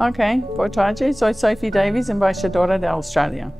Ok, boa tarde. Sou Sophie Davies, embaixadora da Austrália.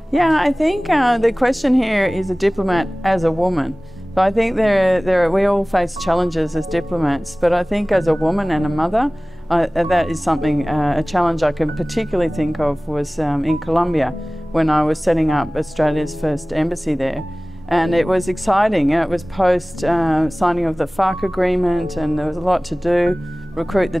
Yeah, I think uh, the question here is a diplomat as a woman. So I think there, there, we all face challenges as diplomats, but I think as a woman and a mother, uh, that is something, uh, a challenge I can particularly think of was um, in Colombia when I was setting up Australia's first embassy there. And it was exciting. It was post uh, signing of the FARC agreement, and there was a lot to do recruit the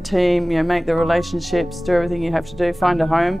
team, you know, make the relationships, do everything you have to do, find a home.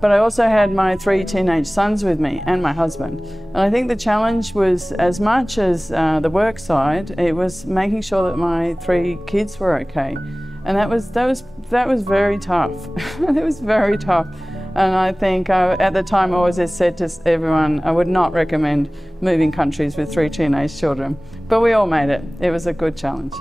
But I also had my three teenage sons with me and my husband. And I think the challenge was as much as uh, the work side, it was making sure that my three kids were okay. And that was, that was, that was very tough. it was very tough. And I think uh, at the time I always said to everyone, I would not recommend moving countries with three teenage children. But we all made it. It was a good challenge.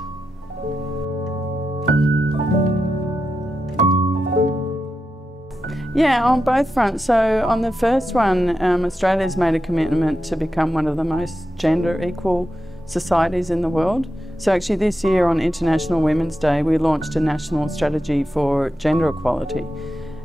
Yeah, on both fronts. So on the first one, um, Australia's made a commitment to become one of the most gender equal societies in the world. So actually this year on International Women's Day, we launched a national strategy for gender equality.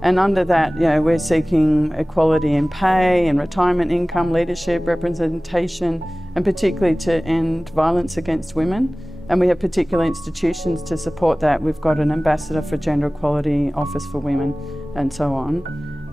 And under that, you know, we're seeking equality in pay and retirement income, leadership, representation, and particularly to end violence against women. And we have particular institutions to support that. We've got an ambassador for gender equality, Office for Women, and so on.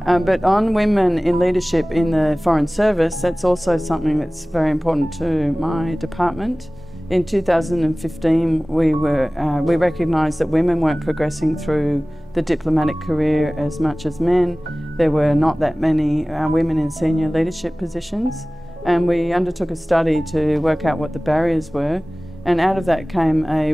Um, but on women in leadership in the Foreign Service, that's also something that's very important to my department. In 2015, we, were, uh, we recognised that women weren't progressing through the diplomatic career as much as men. There were not that many uh, women in senior leadership positions. And we undertook a study to work out what the barriers were. And out of that came a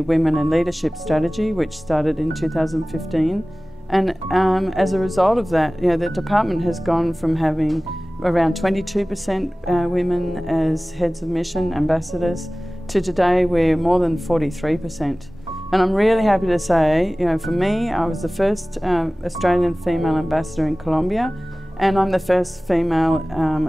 women in leadership strategy, which started in 2015. And um, as a result of that, you know, the department has gone from having around 22% uh, women as heads of mission, ambassadors, to today we're more than 43%. And I'm really happy to say, you know, for me, I was the first um, Australian female ambassador in Colombia, and I'm the first female um,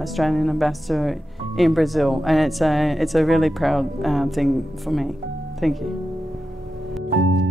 Australian ambassador in Brazil, and it's a, it's a really proud uh, thing for me. Thank you.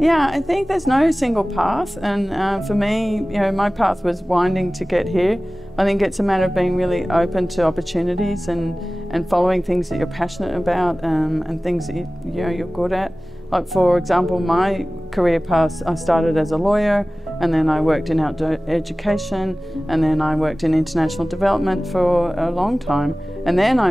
Yeah, I think there's no single path, and uh, for me, you know, my path was winding to get here. I think it's a matter of being really open to opportunities and, and following things that you're passionate about um, and things that you, you know, you're good at. Like for example, my career path, I started as a lawyer and then I worked in outdoor education and then I worked in international development for a long time and then I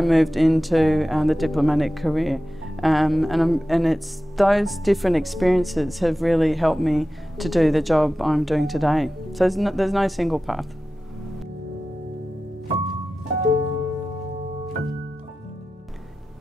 moved into uh, the diplomatic career. Um, and, and it's those different experiences have really helped me to do the job I'm doing today. So there's no, there's no single path.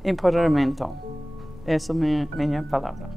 Empoderamento. Essa é minha, minha palavra.